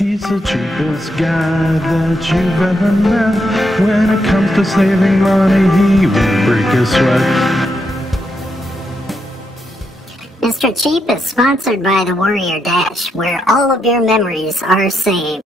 He's the cheapest guy that you've ever met. When it comes to saving money, he won't break a sweat. Mr. Cheap is sponsored by the Warrior Dash, where all of your memories are saved.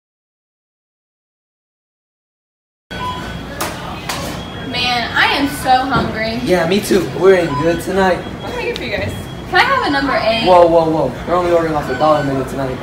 Man, I am so hungry. Yeah, me too. We're in good tonight. What can I get for you guys? Can I have a number eight? Whoa, whoa, whoa. We're only ordering off a dollar menu tonight.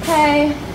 Okay.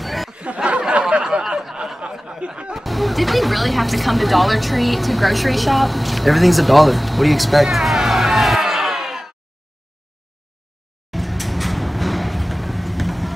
Did we really have to come to Dollar Tree to grocery shop? Everything's a dollar. What do you expect?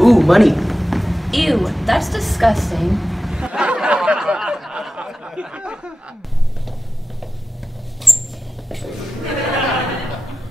Ooh, money. Ew, that's disgusting.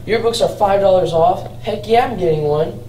Your books are $5 off. Heck yeah, I'm getting one.